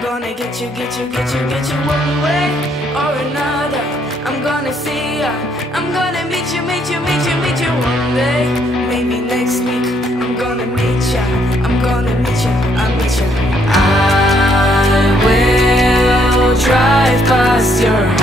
gonna get you, get you, get you, get you one way or another. I'm gonna see ya. I'm gonna meet you, meet you, meet you, meet you one day. Maybe next week. I'm gonna meet ya. I'm gonna meet ya. I'll meet ya. I will drive past your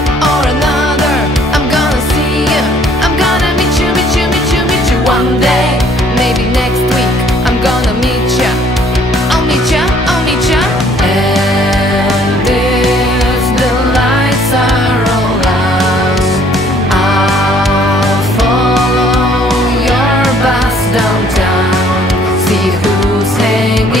Circos regem